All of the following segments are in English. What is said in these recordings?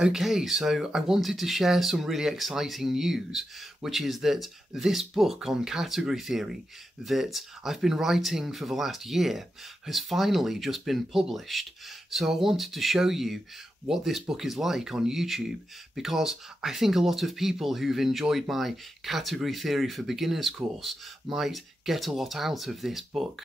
Okay, so I wanted to share some really exciting news, which is that this book on category theory that I've been writing for the last year has finally just been published. So I wanted to show you what this book is like on YouTube because I think a lot of people who've enjoyed my category theory for beginners course might get a lot out of this book.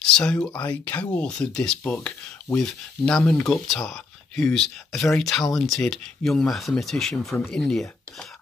So I co-authored this book with Naman Gupta who's a very talented young mathematician from India.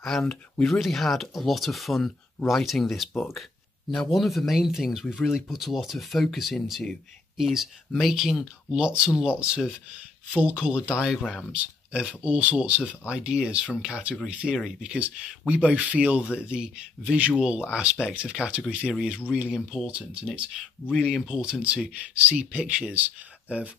And we really had a lot of fun writing this book. Now, one of the main things we've really put a lot of focus into is making lots and lots of full colour diagrams of all sorts of ideas from category theory because we both feel that the visual aspect of category theory is really important and it's really important to see pictures of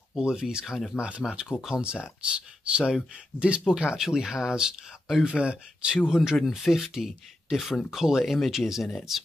all of these kind of mathematical concepts. So this book actually has over 250 different color images in it.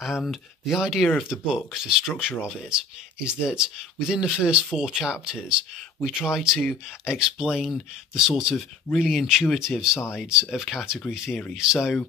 And the idea of the book, the structure of it, is that within the first four chapters, we try to explain the sort of really intuitive sides of category theory. So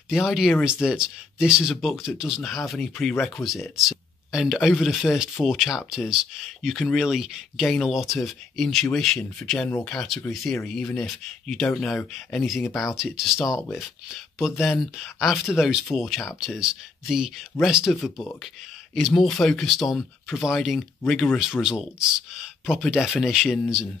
the idea is that this is a book that doesn't have any prerequisites. And over the first four chapters, you can really gain a lot of intuition for general category theory, even if you don't know anything about it to start with. But then after those four chapters, the rest of the book is more focused on providing rigorous results, proper definitions and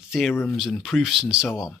theorems and proofs and so on.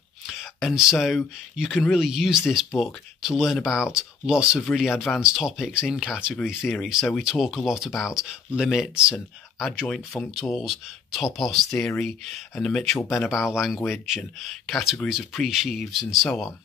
And so you can really use this book to learn about lots of really advanced topics in category theory. So we talk a lot about limits and adjoint functors, topos theory, and the Mitchell-Bénabou language, and categories of presheaves, and so on.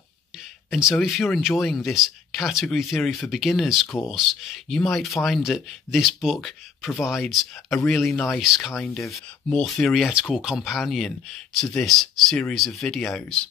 And so, if you're enjoying this Category Theory for Beginners course, you might find that this book provides a really nice kind of more theoretical companion to this series of videos.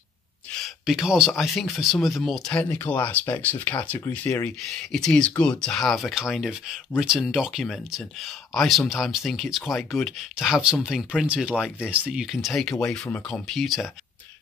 Because I think for some of the more technical aspects of category theory, it is good to have a kind of written document. And I sometimes think it's quite good to have something printed like this that you can take away from a computer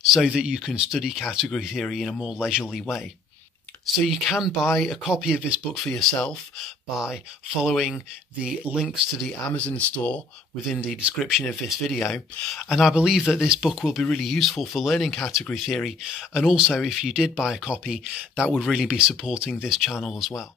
so that you can study category theory in a more leisurely way. So you can buy a copy of this book for yourself by following the links to the Amazon store within the description of this video. And I believe that this book will be really useful for learning category theory. And also if you did buy a copy, that would really be supporting this channel as well.